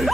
んだ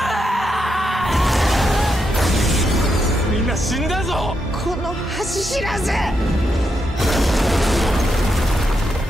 みんな死んだぞ。この恥知らず。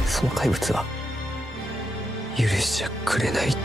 その怪物は許しちゃくれない。